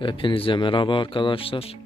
Hepinize merhaba arkadaşlar.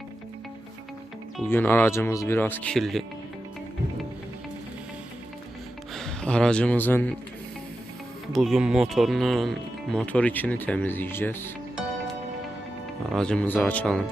Bugün aracımız biraz kirli. Aracımızın bugün motorunun motor içini temizleyeceğiz. Aracımızı açalım.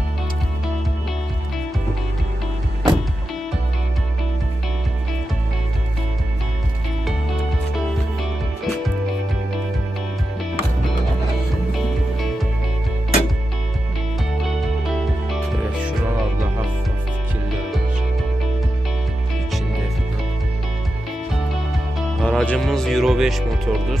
1.5 motordur.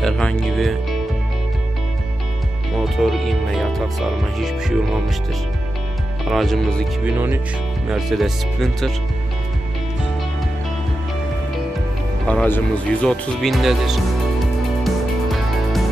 Herhangi bir motor inme, yatak sarma hiçbir şey olmamıştır. Aracımız 2013 Mercedes Sprinter. Aracımız 130 bindedir.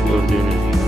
Gördüğünüz gibi.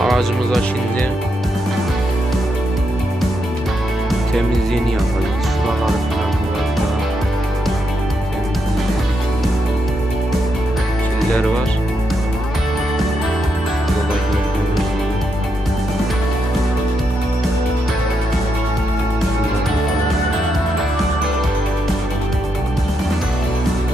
Aracımıza şimdi temizliğini yapacağız. Şuraları falan Killer var.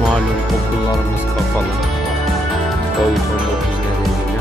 Malum okullarımız kapalı. Covid-19 nedeniyle.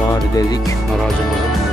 Bari dedik aracımızın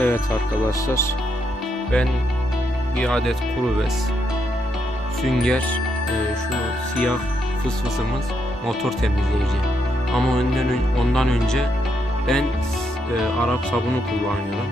Evet arkadaşlar. Ben bir adet kuru bez, sünger, e, şu siyah fısfısımız motor temizleyici. Ama ondan, ondan önce ben e, Arap sabunu kullanıyorum.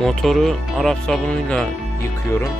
Motoru Arap sabunuyla yıkıyorum.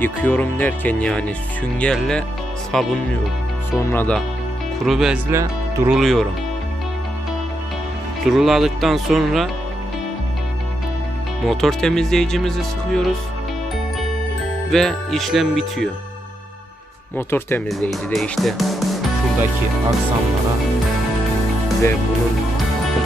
Yıkıyorum derken yani süngerle sabunluyorum. Sonra da kuru bezle duruluyorum. Duruladıktan sonra motor temizleyicimizi sıkıyoruz ve işlem bitiyor. Motor temizleyici de işte şuradaki aksamlara ve bunun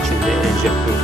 içinde enjektör.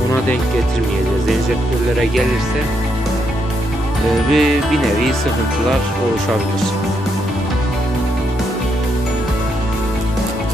Buna denk getirmeyeceğiz. Enjektörlere gelirse e, bir, bir nevi sıkıntılar oluşabilir.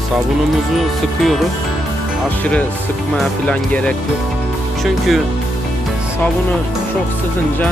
Sabunumuzu sıkıyoruz. Aşırı sıkmaya falan gerek yok. Çünkü sabunu çok sıkınca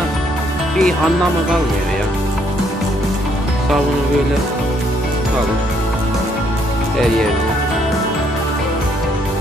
bir anlamı kalmıyor ya. Sabunu böyle sıkalım. Her yerine.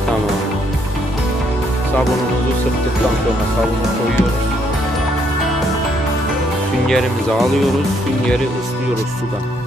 Tamam. Sabunumuzu sıktıktan sonra sabunu koyuyoruz. Süngerimizi alıyoruz. Süngeri ıslıyoruz suda.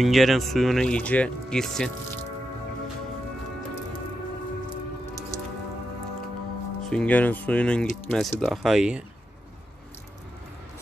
Süngerin suyunu iyice gitsin. Süngerin suyunun gitmesi daha iyi.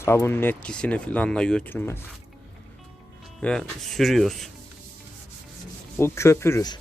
Sabunun etkisini filan da götürmez. Ve sürüyoruz. Bu köpürür.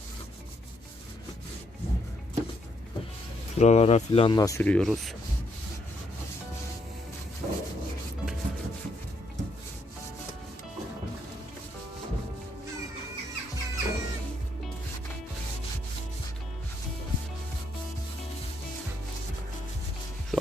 Şuralara filan da sürüyoruz.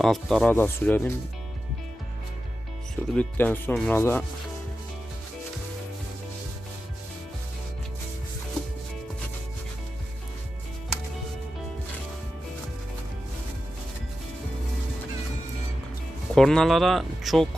Altlara da sürelim. Sürdükten sonra da Kornalara çok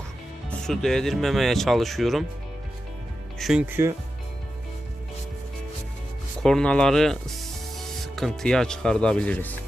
su değdirmemeye çalışıyorum. Çünkü kornaları sıkıntıya çıkartabiliriz.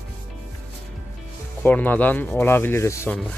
Kornadan olabiliriz sonra.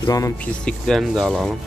Şuranın pisliklerini de alalım.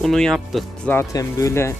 Bunu yaptık. Zaten böyle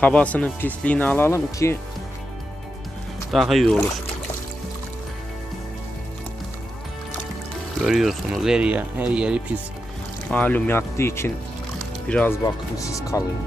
kabasının pisliğini alalım ki daha iyi olur. Görüyorsunuz her yer, her yeri pis. Malum yattığı için biraz bakımsız kalıyor.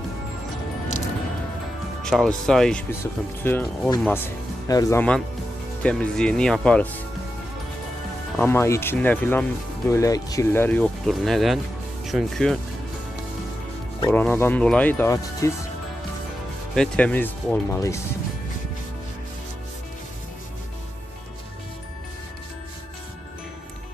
çalışsa hiçbir sıkıntı olmaz. Her zaman temizliğini yaparız. Ama içinde filan böyle kirler yoktur. Neden? Çünkü koronadan dolayı daha titiz ve temiz olmalıyız.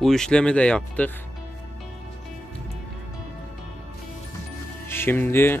Bu işlemi de yaptık. Şimdi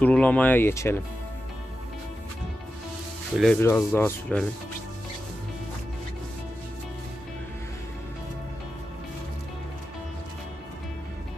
durulamaya geçelim. Şöyle biraz daha sürelim.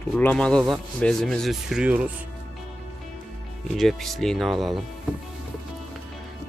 Durulamada da bezimizi sürüyoruz. İyice pisliğini alalım.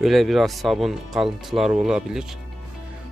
Böyle biraz sabun kalıntıları olabilir.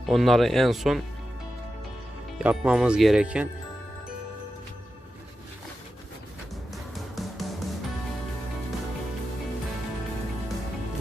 Onları en son yapmamız gereken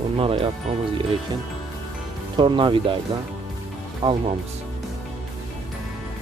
onlara yapmamız gereken tornavidayla almamız.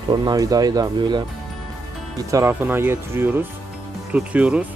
Tornavidayı da böyle bir tarafına getiriyoruz, tutuyoruz,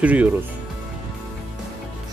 sürüyoruz.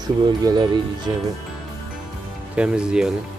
Şu bölgeleri iyice bir temizleyelim.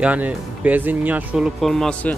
Yani bezin yaş olup olması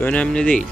önemli değil.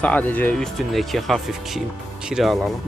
Sadece üstündeki hafif ki, kiri alalım.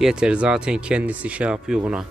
Yeter zaten kendisi şey yapıyor buna.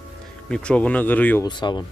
Mikrobunu kırıyor bu sabun.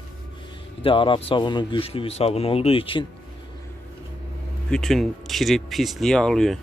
Bir de Arap sabunu güçlü bir sabun olduğu için bütün kiri pisliği alıyor.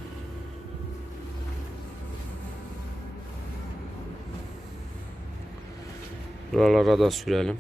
Buralara da sürelim.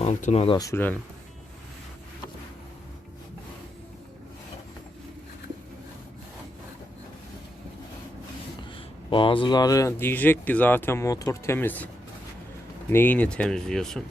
Altına da sürelim. Bazıları diyecek ki zaten motor temiz. Neyini temizliyorsun?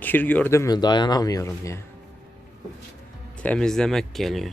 Kir gördüm mü dayanamıyorum ya. Temizlemek geliyor.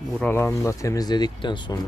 Buralarını da temizledikten sonra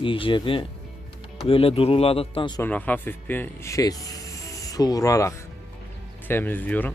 iyice bir böyle duruladıktan sonra hafif bir şey su vurarak temizliyorum.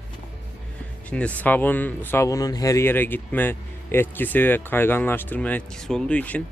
Şimdi sabun sabunun her yere gitme etkisi ve kayganlaştırma etkisi olduğu için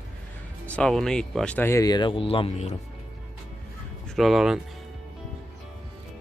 sabunu ilk başta her yere kullanmıyorum. Şuraların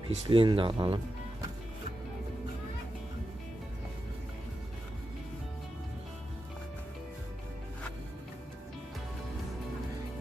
pisliğini de alalım.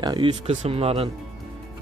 Ya yüz kısımların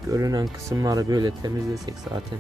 görünen kısımları böyle temizlesek zaten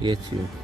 yetiyor.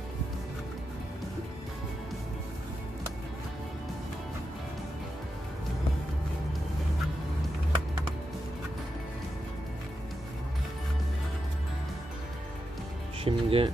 Şimdi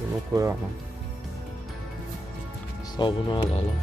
bunu koyalım. Sabunu alalım.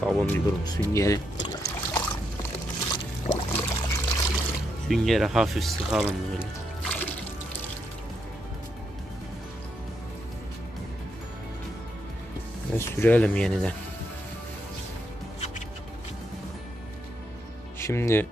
Sabun diyorum süngeri. Süngeri hafif sıkalım böyle. Ve sürelim yeniden. Şimdi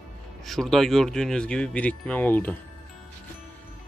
şurada gördüğünüz gibi birikme oldu.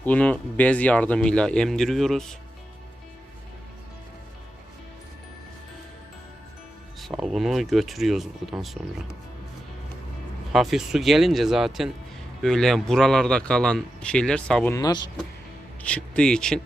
Bunu bez yardımıyla emdiriyoruz. Sabunu götürüyoruz buradan sonra. Hafif su gelince zaten böyle buralarda kalan şeyler sabunlar çıktığı için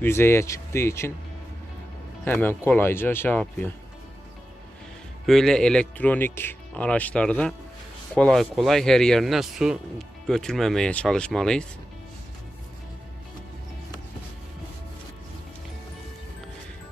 yüzeye çıktığı için hemen kolayca şey yapıyor. Böyle elektronik araçlarda kolay kolay her yerine su götürmemeye çalışmalıyız.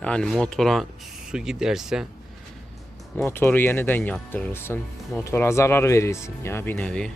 Yani motora su giderse motoru yeniden yaptırırsın. Motora zarar verirsin ya bir nevi.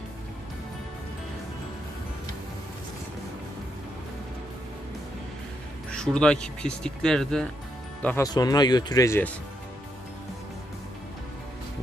Şuradaki pislikleri de daha sonra götüreceğiz.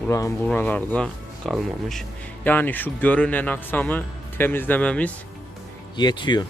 Buranın buralarda kalmamış. Yani şu görünen aksamı temizlememiz yetiyor.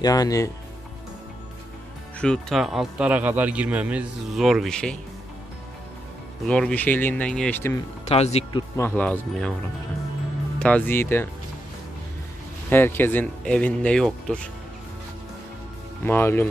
Yani şu ta altlara kadar girmemiz zor bir şey. Zor bir şeyliğinden geçtim. Tazik tutmak lazım ya oralara. Taziği de herkesin evinde yoktur. Malum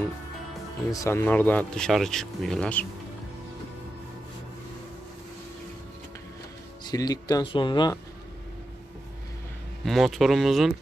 insanlar da dışarı çıkmıyorlar. Sildikten sonra motorumuzun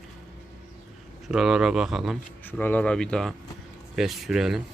şuralara bakalım. Şuralara bir daha bez sürelim.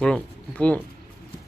Bu, bu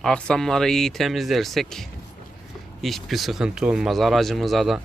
aksamları iyi temizlersek hiçbir sıkıntı olmaz. Aracımıza da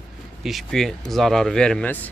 hiçbir zarar vermez.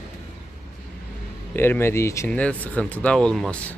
Vermediği için de sıkıntı da olmaz.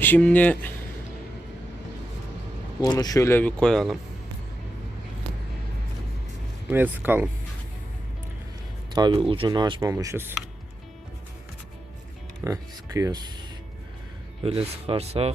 Şimdi bunu şöyle bir koyalım. Ve sıkalım. Tabi ucunu açmamışız. Heh, sıkıyoruz. Böyle sıkarsak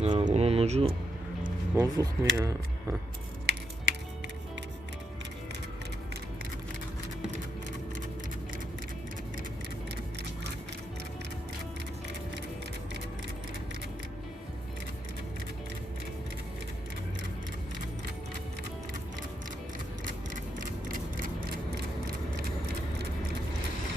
ya bunun ucu bozuk mu ya?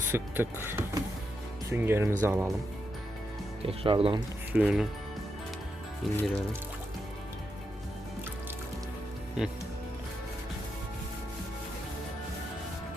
Sıktık. Süngerimizi alalım. Tekrardan suyunu indirelim.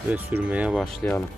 Ve sürmeye başlayalım.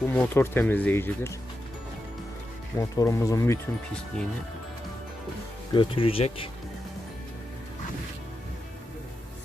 Bu motor temizleyicidir. Motorumuzun bütün pisliğini götürecek.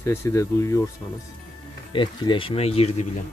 Sesi de duyuyorsanız etkileşime girdi bile.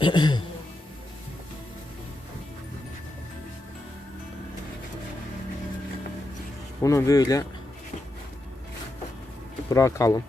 Bunu böyle bırakalım.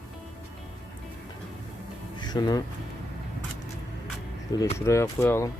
Şunu şöyle şuraya koyalım.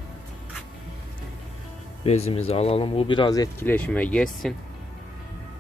Bezimizi alalım. Bu biraz etkileşime geçsin.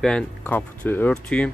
Ben kaputu örtüyüm.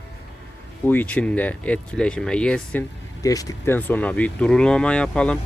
Bu içinde etkileşime geçsin. Geçtikten sonra bir durulama yapalım.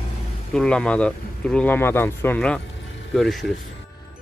Durulamada durulamadan sonra görüşürüz.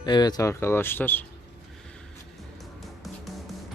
Evet arkadaşlar.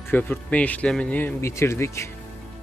Köpürtme işlemini bitirdik.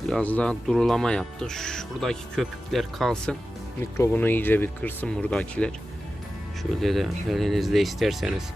Biraz daha durulama yaptık. Şuradaki köpükler kalsın. Mikrobunu iyice bir kırsın buradakiler. Şöyle de elinizle isterseniz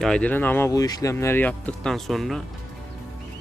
yaydırın ama bu işlemleri yaptıktan sonra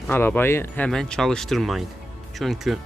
arabayı hemen çalıştırmayın. Çünkü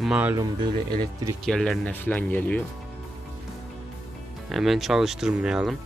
malum böyle elektrik yerlerine falan geliyor. Hemen çalıştırmayalım.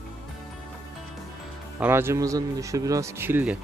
Aracımızın dışı biraz kirli.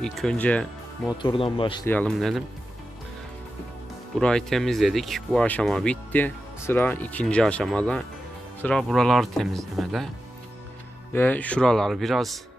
İlk önce motordan başlayalım dedim. Burayı temizledik. Bu aşama bitti. Sıra ikinci aşamada. Sıra buralar temizlemede. Ve şuralar biraz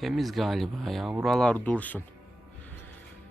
temiz galiba ya. Buralar dursun.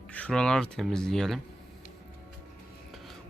Şuraları temizleyelim.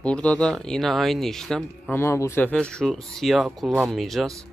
Burada da yine aynı işlem ama bu sefer şu siyah kullanmayacağız.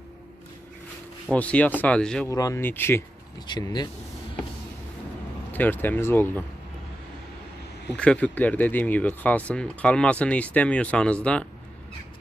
O siyah sadece buranın içi içinde. Tertemiz oldu. Bu köpükler dediğim gibi kalsın. Kalmasını istemiyorsanız da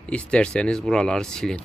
isterseniz buraları silin.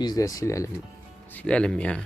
Biz de silelim. Silelim ya.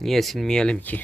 Niye silmeyelim ki?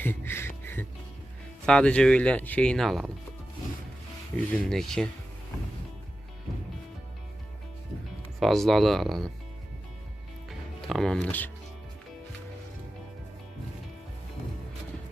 Sadece öyle şeyini alalım. Yüzündeki fazlalığı alalım. Tamamdır.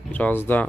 Biraz da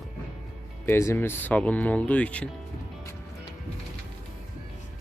bezimiz sabunlu olduğu için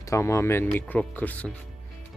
tamamen mikrop kırsın.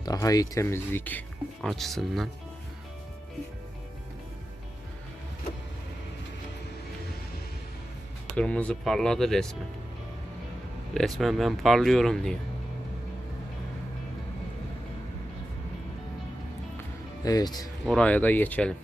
Daha iyi temizlik açısından. Kırmızı parladı resmen. Resmen ben parlıyorum diye. Evet, oraya da geçelim.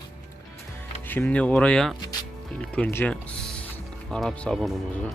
Şimdi oraya ilk önce Arap sabunumuzu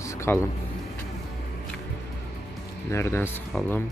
sıkalım. Nereden sıkalım?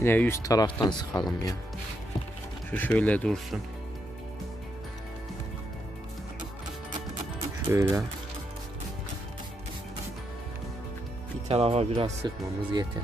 Yine üst taraftan sıkalım ya. Şu şöyle dursun. Şöyle. Bir tarafa biraz sıkmamız yeter.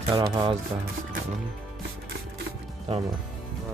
Bir tarafa az daha sıkalım. Tamam.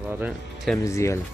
Buraları temizleyelim.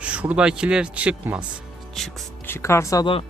Şuradakiler çıkmaz. Çık, çıkarsa da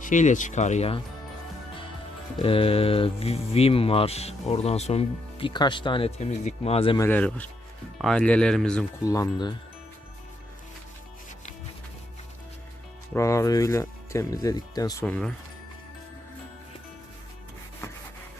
şeyle çıkar ya. Ee, Vim var. Oradan sonra birkaç tane temizlik malzemeleri var. Ailelerimizin kullandığı. Buraları öyle temizledikten sonra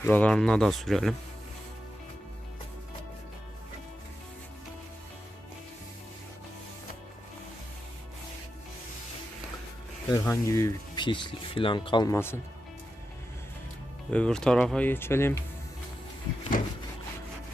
Şuralarına da sürelim. Herhangi bir pislik filan kalmasın. Öbür tarafa geçelim.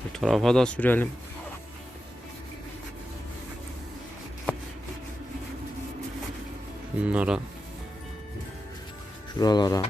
Bu tarafa da sürelim. Şunlara şuralara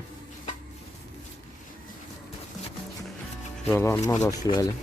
şuralarına da sürelim.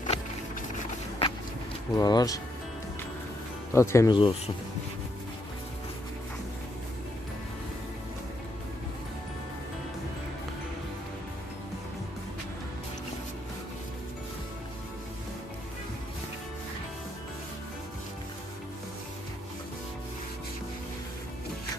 Buralar da temiz olsun.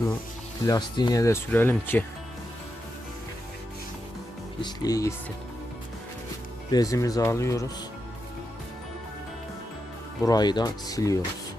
Şu plastiğine de sürelim ki pisliği gitsin. Bezimizi alıyoruz. Burayı da siliyoruz.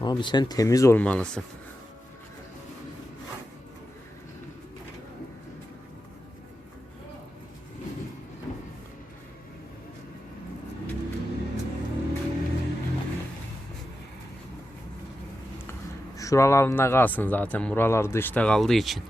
Abi sen temiz olmalısın. Şuralarında kalsın zaten. Buralar dışta kaldığı için.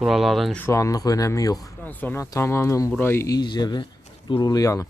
Buraların şu anlık önemi yok. Ondan sonra tamamen burayı iyice bir durulayalım.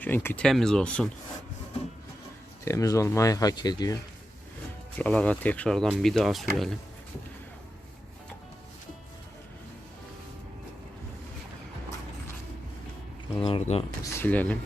Çünkü temiz olsun. Temiz olmayı hak ediyor. Şuralara tekrardan bir daha sürelim. Buraları da silelim.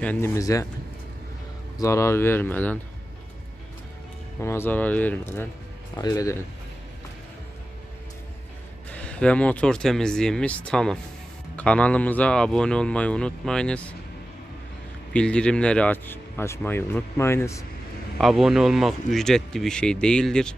Kendimize zarar vermeden ona zarar vermeden halledelim. Ve motor temizliğimiz tamam. Kanalımıza abone olmayı unutmayınız. Bildirimleri aç, açmayı unutmayınız. Abone olmak ücretli bir şey değildir.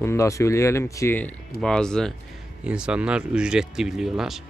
Bunu da söyleyelim ki bazı insanlar ücretli biliyorlar.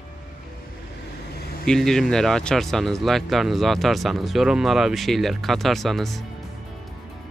Bildirimleri açarsanız, like'larınızı atarsanız, yorumlara bir şeyler katarsanız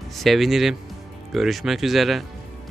sevinirim. Görüşmek üzere.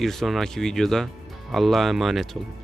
Bir sonraki videoda Allah'a emanet olun.